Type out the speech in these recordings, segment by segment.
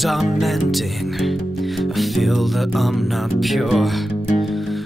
wounds are mending. I feel that I'm not pure.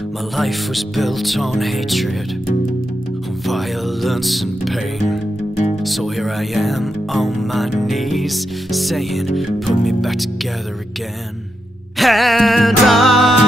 My life was built on hatred, on violence and pain. So here I am on my knees, saying, Put me back together again. And I,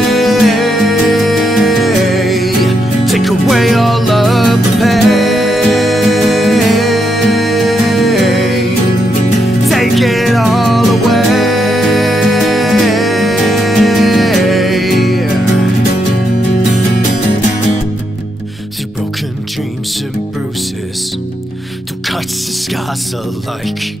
scars alike.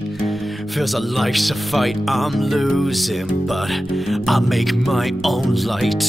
Feels like a fight I'm losing, but I make my own light.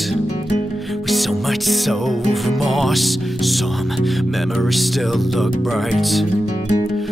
With so much soul remorse, some memories still look bright.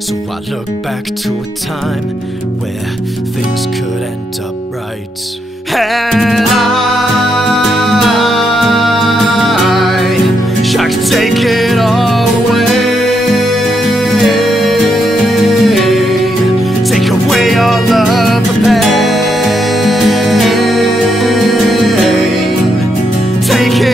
So I look back to a time where things could end up right. And I,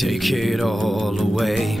take it all away.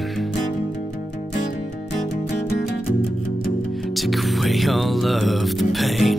Take away all of the pain.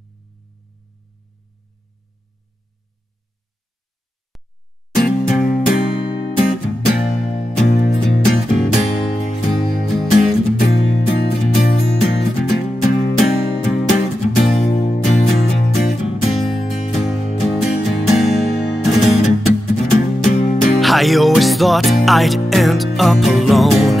Thought I'd end up alone,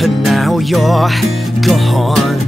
and now you're gone.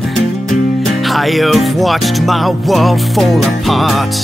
I have watched my world fall apart.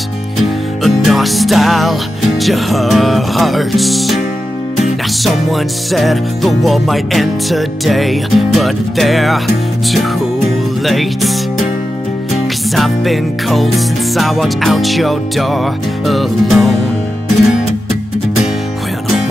Nostalgia hurts. Now someone said the world might end today, but they're too late. Cause I've been cold since I walked out your door alone.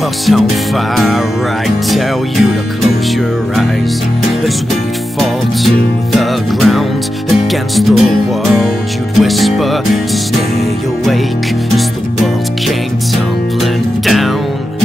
World's on fire, I tell you to close your eyes as we'd fall to the ground against the world. You'd whisper to stay awake as the world came tumbling down.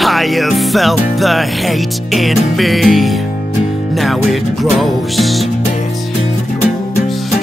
I have felt the hate in me. Now it grows.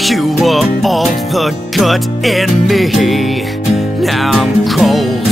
You were all the good in me. Now I'm cold.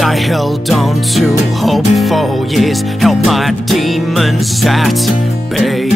I held on to hope for years, held my demons at bay.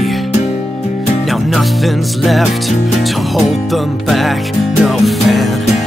Now nothing's left to hold them back. No fantasy.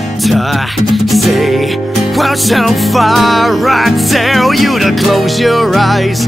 World's on fire. I tell you to close your eyes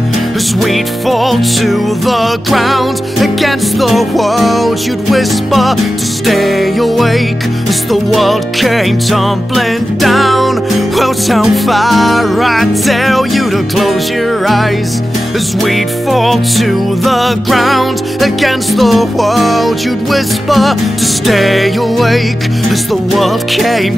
we'd fall to the ground against the world. You'd whisper to stay awake as the world came tumbling down. World's on fire. I tell you to close your eyes as we'd fall to the ground against the world. You'd whisper to stay awake as the world came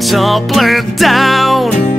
tumbling down.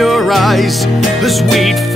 Your eyes. As we'd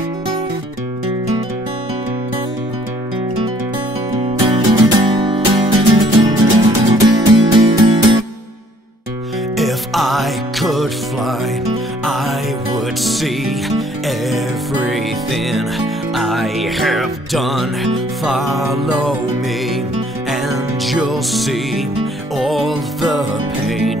everything I have done. Follow me, and you'll see all the pain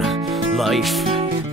life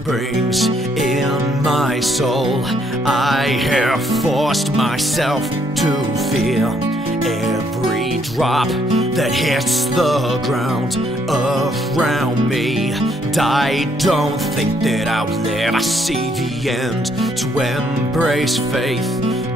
brings in my soul. I have forced myself to feel every drop that hits the ground around me. I don't think that I'll ever see the end to embrace faith.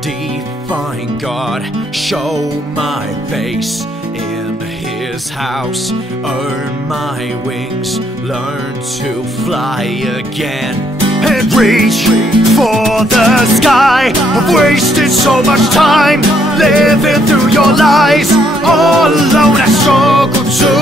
Define God, show my face in His house, earn my wings, learn to fly again. And reach for the sky. I've wasted so much time living through your lies. All alone, I struggle to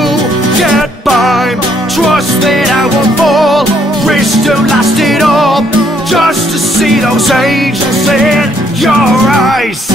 get by. Trust that I won't fall. Risk to last it all. Just to see those angels in your eyes.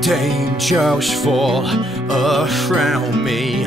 Dangers fall around me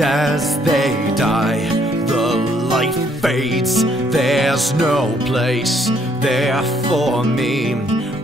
as they die. The light fades, there's no place there for me.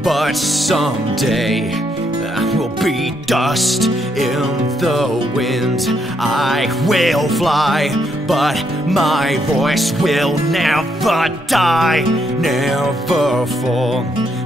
But someday I will be dust in the wind. I will fly, but my voice will never die, never fall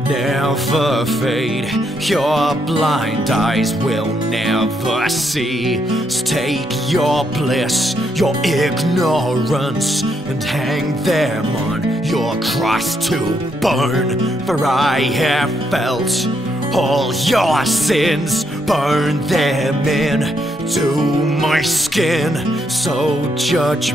never fade. Your blind eyes will never see. Take your bliss, your ignorance, and hang them on your cross to burn. For I have felt all your sins, burn them in to my skin. So judge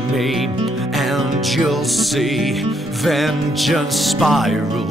me, and you'll see vengeance spiral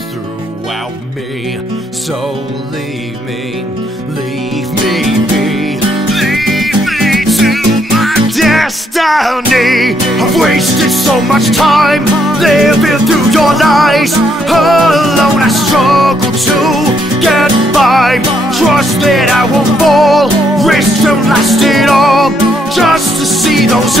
throughout me. So leave me, leave me be. Leave me to my destiny. I've wasted so much time living through your lies. Alone, I struggle to get by. Trust that I won't fall. Risk to last it all. Just to see those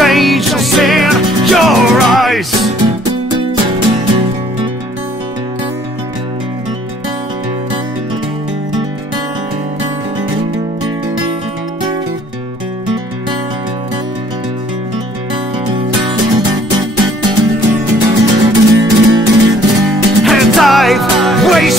angels in your eyes.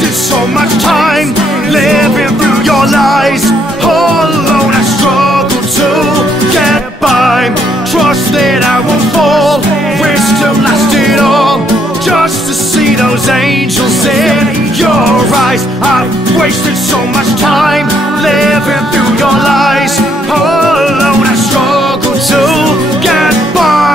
Wasted so much time living through your lies. All alone, I struggle to get by. Trust that I won't fall. Risk to last it all. Just to see those angels in your eyes. I've wasted so much time living through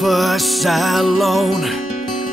sat alone,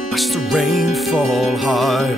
watched the rain fall hard,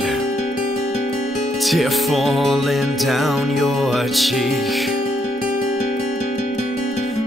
tear falling down your cheek.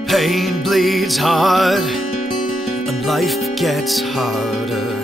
Pain bleeds hard, and life gets harder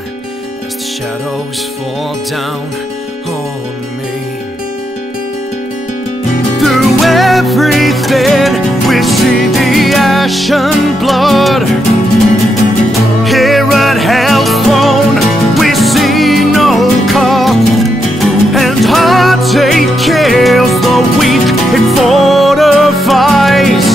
as the shadows fall down on me. Through everything,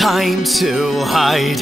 Time to hide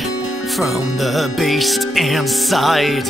from the beast inside.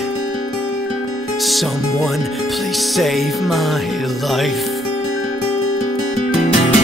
Someone, please save my life.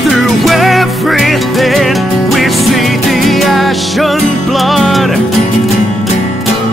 Through everything, we see the ashen blood.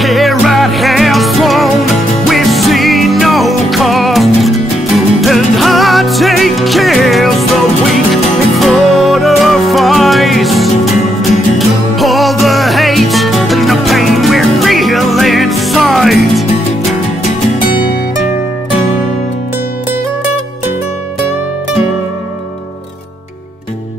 Here at Hell's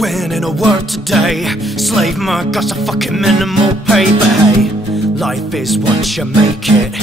When in a world today, slave mark got a fucking minimal pay, but hey, life is what you make it.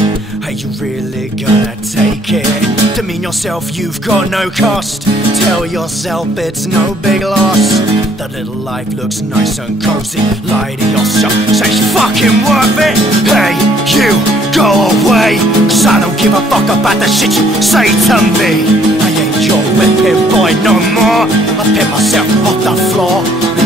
Are you really gonna take it? Demean yourself, you've got no cost. Tell yourself it's no big loss. That little life looks nice and cozy. Lie to yourself, say it's fucking worth it. Hey, you, go away. Cause I don't give a fuck about the shit you say to me. I ain't your whipping boy no more. I've pick myself off the floor.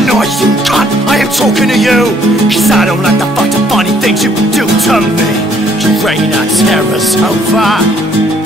No, you cunt, I am talking to you. Cause I don't like the fucking funny things you do to me. You rain a terror so far. On the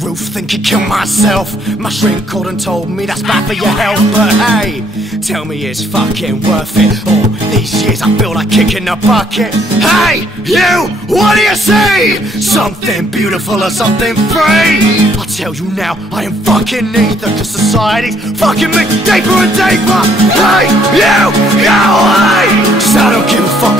roof, think you kill myself. My shrink called and told me that's bad for your health. But hey, tell me it's fucking worth it. All these years I feel like kicking the bucket. Hey, you, what do you see? Something beautiful or something free? I tell you now, I am fucking neither. Cause society's fucking me deeper and deeper. Hey, you, go away. Cause I don't give a fuck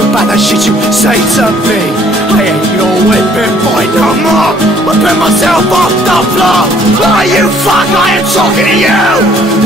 about that shit you say to me. I ain't your whipping boy no more. I put myself off the floor. Oh, you fuck, I am talking to you.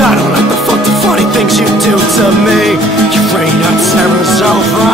I don't like the fuck the funny things you do to me. You reign a terror's over.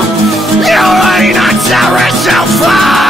You reign a terror's over.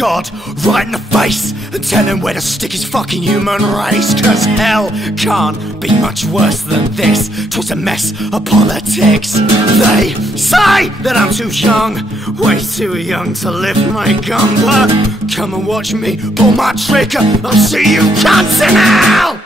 God right in the face and tell him where to stick his fucking human race. Cause hell can't be much worse than this. Twice a mess of politics. They say that I'm too young, way too young to lift my gun. But come and watch me pull my trigger. I'll see you cunts in hell!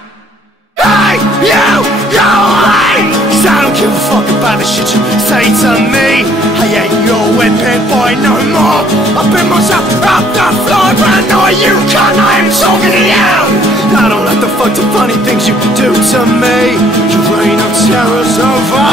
Hey, you, go away! Cause I don't give a fuck about the shit you say to me. I ain't your whipping boy no more. I've been myself off the floor, I know you can't. I am talking to you. I don't like the fuck the funny things you do to me. Your reign of terror's over.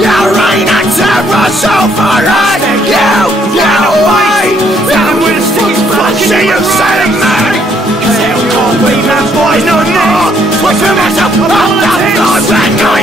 Your reign of terror's over. Right? You, you away. Down with the sticky fucking you say to me. Cause hell can't be my boy no more. Myself off the floor,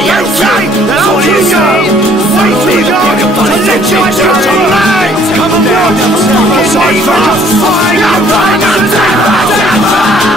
outside and out you go. Wait till you go. And let your eyes on mine. Come on, walk. Fucking leave us. Find out why I'm never, never.